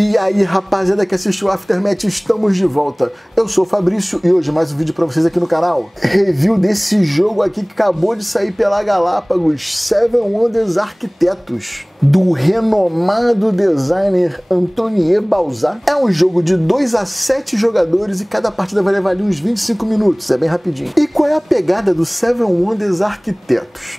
E aí, rapaziada que assistiu o Aftermath, estamos de volta. Eu sou o Fabrício e hoje mais um vídeo para vocês aqui no canal. Review desse jogo aqui que acabou de sair pela Galápagos, Seven Wonders Arquitetos, do renomado designer Antonie Balzac. É um jogo de 2 a 7 jogadores e cada partida vai levar ali uns 25 minutos, é bem rapidinho. E qual é a pegada do Seven Wonders Arquitetos?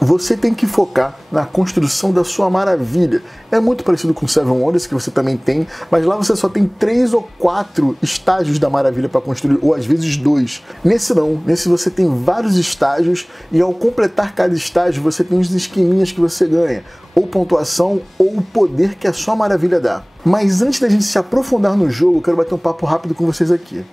Você tem que focar na construção da sua maravilha. É muito parecido com Seven Wonders, que você também tem, mas lá você só tem três ou quatro estágios da maravilha para construir, ou às vezes dois. Nesse não, nesse você tem vários estágios e ao completar cada estágio você tem os esqueminhas que você ganha, ou pontuação, ou o poder que a sua maravilha dá. Mas antes da gente se aprofundar no jogo, quero bater um papo rápido com vocês aqui.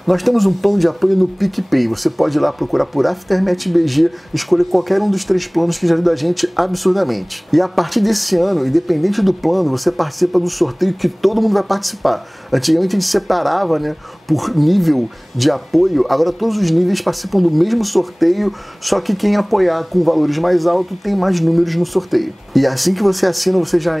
Nós temos um plano de apoio no PicPay. Você pode ir lá procurar por Aftermath BG, escolher qualquer um dos três planos que já ajuda a gente absurdamente. E a partir desse ano, independente do plano, você participa do sorteio que todo mundo vai participar. Antigamente a gente separava né, por nível de apoio, agora todos os níveis participam do mesmo sorteio, só que quem apoiar com valores mais altos tem mais números no sorteio. E assim que você assina, você já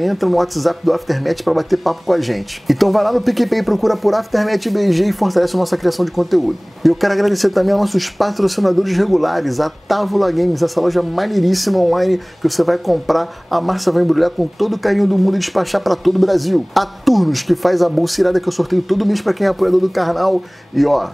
entra no WhatsApp do Aftermath para bater papo com a gente. Então vai lá no PicPay, procura por Aftermath BG e fortalece a nossa criação de conteúdo. E eu quero agradecer também aos nossos patrocinadores regulares, a Távola Games, essa loja maneiríssima online que você vai comprar, a Márcia vai embrulhar com todo o carinho do mundo e despachar para todo o Brasil. A Turnos, que faz a bolsa irada que eu sorteio todo mês para quem é apoiador do canal. E ó,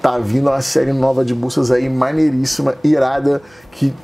tá vindo uma série nova de bolsas aí maneiríssima, irada, que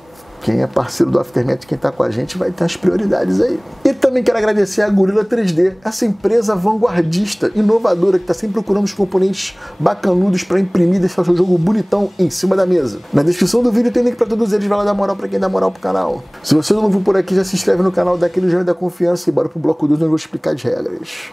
quem é parceiro do Aftermath, quem está com a gente, vai ter as prioridades aí. E também quero agradecer a Gorilla 3D, essa empresa vanguardista, inovadora, que está sempre procurando os componentes bacanudos para imprimir e deixar o seu jogo bonitão em cima da mesa. Na descrição do vídeo tem link para todos eles, vai lá dar moral para quem dá moral pro canal. Se você não viu por aqui, já se inscreve no canal, dá aquele da confiança e bora pro bloco 2 onde eu vou explicar as regras.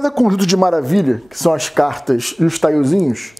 Cada conjunto de maravilha, que são as cartas e os tilezinhos,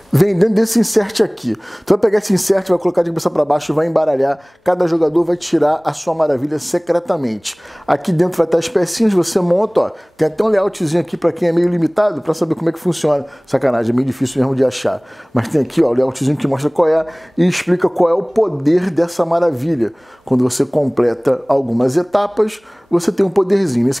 vem dentro desse insert aqui. Tu vai pegar esse insert, vai colocar de cabeça para baixo, vai embaralhar. Cada jogador vai tirar a sua maravilha secretamente. Aqui dentro vai estar as pecinhas, você monta, ó. Tem até um layoutzinho aqui para quem é meio limitado, para saber como é que funciona. Sacanagem, é meio difícil mesmo de achar. Mas tem aqui, ó, o layoutzinho que mostra qual é e explica qual é o poder dessa maravilha. Quando você completa algumas etapas, você tem um poderzinho. Nesse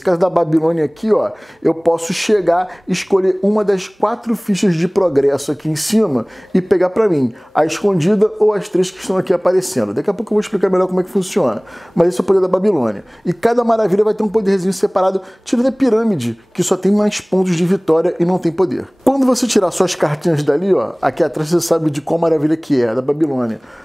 caso da Babilônia aqui, ó, eu posso chegar escolher uma das quatro fichas de progresso aqui em cima e pegar para mim a escondida ou as três que estão aqui aparecendo. Daqui a pouco eu vou explicar melhor como é que funciona. Mas esse é o poder da Babilônia. E cada maravilha vai ter um poderzinho separado, tirando a pirâmide, que só tem mais pontos de vitória e não tem poder. Quando você tirar suas cartinhas dali, ó, aqui atrás você sabe de qual maravilha que é, da Babilônia.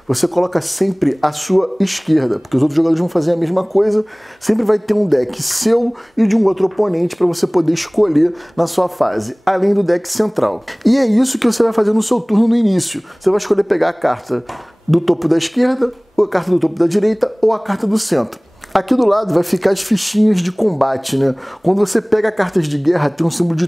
Você coloca sempre a sua esquerda, porque os outros jogadores vão fazer a mesma coisa. Sempre vai ter ter um deck seu e de um outro oponente para você poder escolher na sua fase, além do deck central. E é isso que você vai fazer no seu turno no início. Você vai escolher pegar a carta do topo da esquerda, ou a carta do topo da direita, ou a carta do centro. Aqui do lado vai ficar as fichinhas de combate, né? Quando você pega cartas de guerra, tem um símbolo de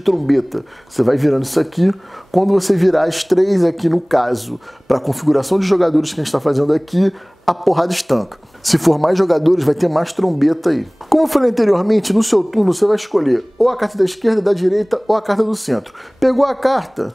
trombeta. Você vai virando isso aqui. Quando você virar as três aqui, no caso, para a configuração de jogadores que a gente está fazendo aqui, a porrada estanca. Se for mais jogadores, vai ter mais trombeta aí. Como eu falei anteriormente, no seu turno você vai escolher ou a carta da esquerda, da direita ou a carta do centro. Pegou a carta,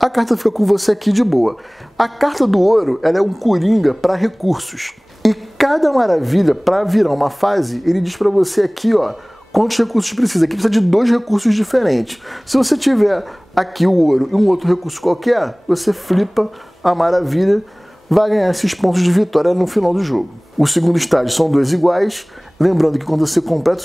a carta fica com você aqui de boa. A carta do ouro ela é um coringa para recursos. E cada maravilha, para virar uma fase, ele diz para você aqui, ó, quantos recursos precisa. Aqui precisa de dois recursos diferentes. Se você tiver aqui o ouro e um outro recurso qualquer, você flipa a maravilha vai ganhar esses pontos de vitória no final do jogo. O segundo estágio são dois iguais. Lembrando que quando você completa o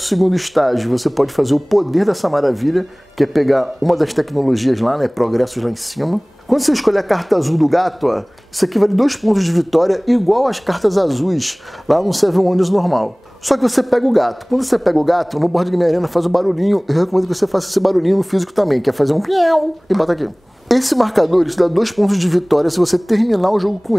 segundo estágio, você pode fazer o poder dessa maravilha, que é pegar uma das tecnologias lá, né, progressos lá em cima. Quando você escolher a carta azul do gato, ó, isso aqui vale dois pontos de vitória, igual às cartas azuis lá no Seven Wonders normal. Só que você pega o gato. Quando você pega o gato, no Board Game Arena faz um barulhinho. Eu recomendo que você faça esse barulhinho no físico também, que é fazer um pião e bota aqui. Esse marcador te dá dois pontos de vitória se você terminar o jogo com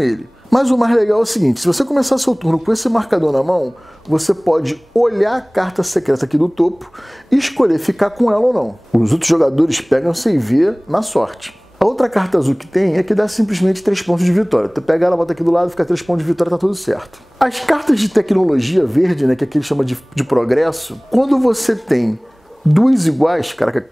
ele. Mas o mais legal é o seguinte: se você começar seu turno com esse marcador na mão, você pode olhar a carta secreta aqui do topo e escolher ficar com ela ou não. Os outros jogadores pegam sem ver na sorte. A outra carta azul que tem é que dá simplesmente 3 pontos de vitória. Tu pega ela, bota aqui do lado, fica 3 pontos de vitória, tá tudo certo. As cartas de tecnologia verde, né, que aqui ele chama de, de progresso, quando você tem duas iguais, caraca,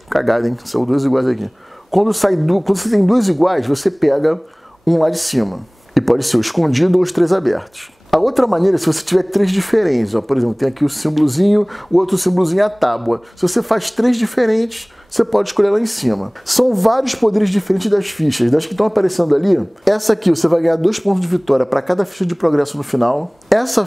cagada, hein? São duas iguais aqui. Quando, sai do, quando você tem duas iguais, você pega um lá de cima. E pode ser o escondido ou os três abertos. A outra maneira, se você tiver três diferentes, ó, por exemplo, tem aqui o símbolozinho, o outro símbolozinho é a tábua. Se você faz três diferentes, você pode escolher lá em cima. São vários poderes diferentes das fichas. Das que estão aparecendo ali, essa aqui você vai ganhar dois pontos de vitória para cada ficha de progresso no final. Essa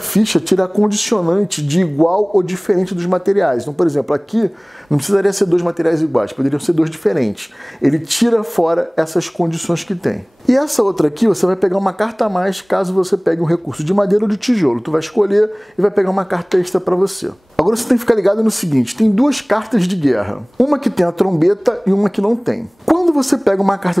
ficha tira condicionante de igual ou diferente dos materiais. Então, por exemplo, aqui não precisaria ser dois materiais iguais, poderiam ser dois diferentes. Ele tira fora essas condições que tem. E essa outra aqui, você vai pegar uma carta a mais caso você pegue um recurso de madeira ou de tijolo. Tu vai escolher e vai pegar uma carta extra para você. Agora você tem que ficar ligado no seguinte: tem duas cartas de guerra. Uma que tem a trombeta e uma que não tem. Quando você pega uma carta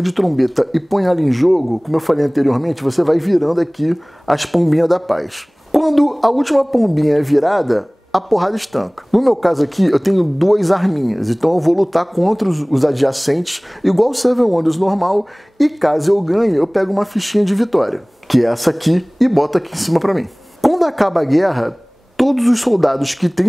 de trombeta e põe ela em jogo, como eu falei anteriormente, você vai virando aqui as pombinhas da paz. Quando a última pombinha é virada, a porrada estanca. No meu caso aqui, eu tenho duas arminhas, então eu vou lutar contra os, os adjacentes, igual o Seven Wonders normal, e caso eu ganhe, eu pego uma fichinha de vitória, que é essa aqui, e boto aqui em cima para mim. Quando acaba a guerra, todos os soldados que têm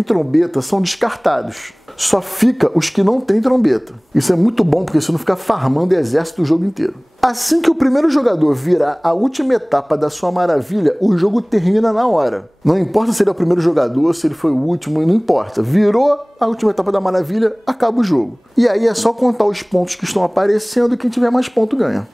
trombeta são descartados. Só fica os que não têm trombeta. Isso é muito bom porque você não fica farmando exército o jogo inteiro. Assim que o primeiro jogador virar a última etapa da sua maravilha, o jogo termina na hora. Não importa se ele é o primeiro jogador, se ele foi o último, não importa. Virou a última etapa da maravilha, acaba o jogo. E aí é só contar os pontos que estão aparecendo e quem tiver mais ponto ganha.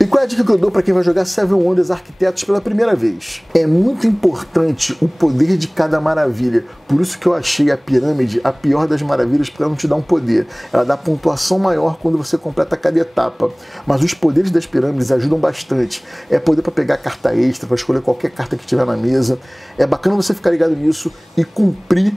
E qual é a dica que eu dou para quem vai jogar Seven Wonders Arquitetos pela primeira vez? É muito importante o poder de cada maravilha. Por isso que eu achei a pirâmide a pior das maravilhas, porque ela não te dá um poder. Ela dá pontuação maior quando você completa cada etapa. Mas os poderes das pirâmides ajudam bastante. É poder para pegar carta extra, para escolher qualquer carta que tiver na mesa. É bacana você ficar ligado nisso e cumprir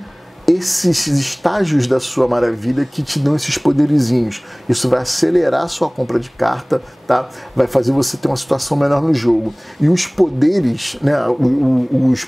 esses estágios da sua maravilha que te dão esses poderizinhos. Isso vai acelerar a sua compra de carta, tá? Vai fazer você ter uma situação melhor no jogo. E os poderes, né, os,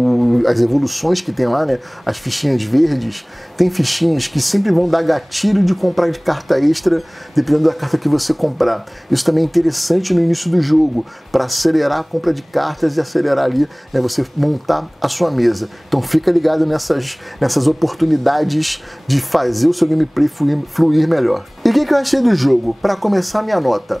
as evoluções que tem lá, né, as fichinhas verdes, tem fichinhas que sempre vão dar gatilho de comprar de carta extra, dependendo da carta que você comprar. Isso também é interessante no início do jogo, para acelerar a compra de cartas e acelerar ali, né, você montar a sua mesa. Então fica ligado nessas, nessas oportunidades de fazer o seu gameplay fluir, fluir melhor. E o que, que eu achei do jogo? Para começar minha nota,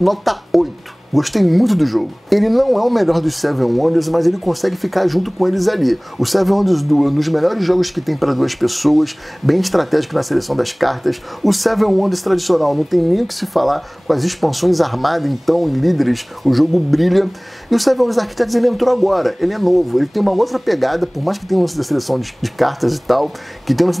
nota 8. Gostei muito do jogo. Ele não é o melhor dos Seven Wonders, mas ele consegue ficar junto com eles ali. O Seven Wonders Duel é dos melhores jogos que tem para duas pessoas, bem estratégico na seleção das cartas. O Seven Wonders tradicional não tem nem o que se falar com as expansões armadas, então, líderes, o jogo brilha. E o Seven Wonders Architects ele entrou agora, ele é novo, ele tem uma outra pegada, por mais que tenha um lance da seleção de, de cartas e tal, que tem um lance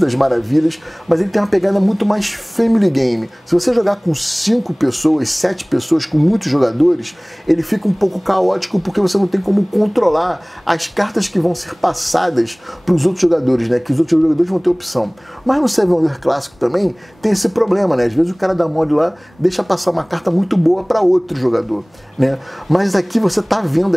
das maravilhas, mas ele tem uma pegada muito mais family game. Se você jogar com cinco pessoas, sete pessoas, com muitos jogadores, jogadores, ele fica um pouco caótico porque você não tem como controlar as cartas que vão ser passadas para os outros jogadores, né? Que os outros jogadores vão ter opção. Mas no Seven Wonder Clássico também tem esse problema, né? Às vezes o cara da mod lá deixa passar uma carta muito boa para outro jogador, né? Mas aqui você está vendo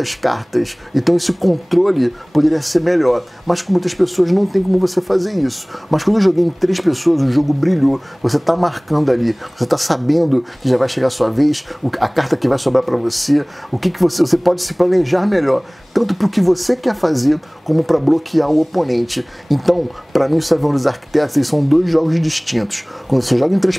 as cartas, então esse controle poderia ser melhor. Mas com muitas pessoas não tem como você fazer isso. Mas quando eu joguei em três pessoas, o jogo brilhou. Você está marcando ali, você está sabendo que já vai chegar a sua vez, a carta que vai sobrar para para você, o que, que você, você pode se planejar melhor, tanto para o que você quer fazer, como para bloquear o oponente. Então, para mim, o Seven dos Arquitetos eles são dois jogos distintos. Quando você joga em três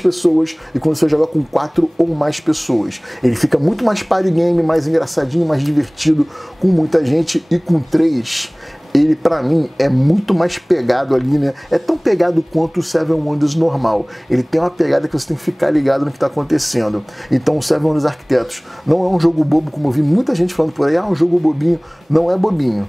pessoas e quando você joga com quatro ou mais pessoas. Ele fica muito mais party game, mais engraçadinho, mais divertido com muita gente e com três ele para mim é muito mais pegado ali, né? É tão pegado quanto o Seven Wonders normal. Ele tem uma pegada que você tem que ficar ligado no que está acontecendo. Então o Seven Wonders Arquitetos não é um jogo bobo, como eu vi muita gente falando por aí, ah, um jogo bobinho. Não é bobinho.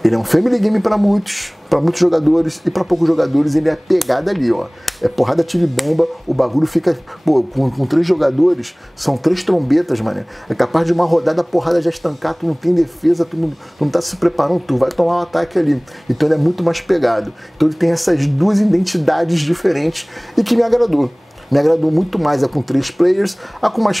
Ele é um family game para muitos, para muitos jogadores e para poucos jogadores ele é pegada ali, ó. É porrada, tiro e bomba, o bagulho fica, pô, com, com três jogadores, são três trombetas, mano. É capaz de uma rodada a porrada já estancar, tu não tem defesa, tu não, tu não tá se preparando, tu vai tomar um ataque ali. Então ele é muito mais pegado. Então ele tem essas duas identidades diferentes e que me agradou. Me agradou muito mais a com três players, a com mais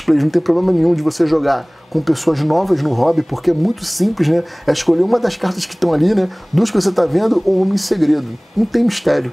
players não tem problema nenhum de você jogar com pessoas novas no hobby, porque é muito simples, né? É escolher uma das cartas que estão ali, né? Duas que você está vendo ou uma em segredo. Não tem mistério.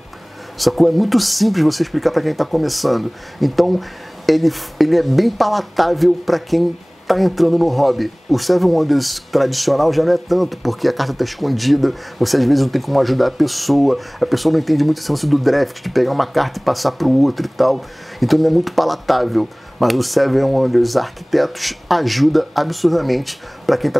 Sacou? É muito simples você explicar para quem está começando. Então, ele, ele é bem palatável para quem está entrando no hobby. O Seven Wonders tradicional já não é tanto, porque a carta está escondida, você às vezes não tem como ajudar a pessoa, a pessoa não entende muito esse lance do draft, de pegar uma carta e passar para o outro e tal. Então ele é muito palatável. Mas o Seven Wonders Arquitetos ajuda absurdamente para quem está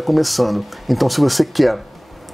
começando. Então, se você quer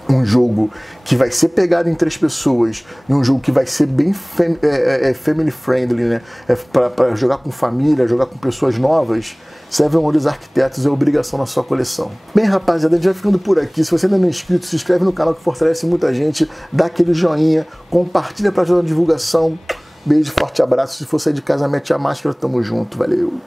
um jogo que vai ser pegado em três pessoas e um jogo que vai ser bem fam é, é, é family friendly, né? É para jogar com família, jogar com pessoas novas, Seven Wonders Arquitetos é obrigação na sua coleção. Bem, rapaziada, a gente vai ficando por aqui. Se você ainda não é inscrito, se inscreve no canal que fortalece muita gente, dá aquele joinha, compartilha para ajudar a divulgação. Beijo, forte abraço. Se for sair de casa, mete a máscara, tamo junto. Valeu!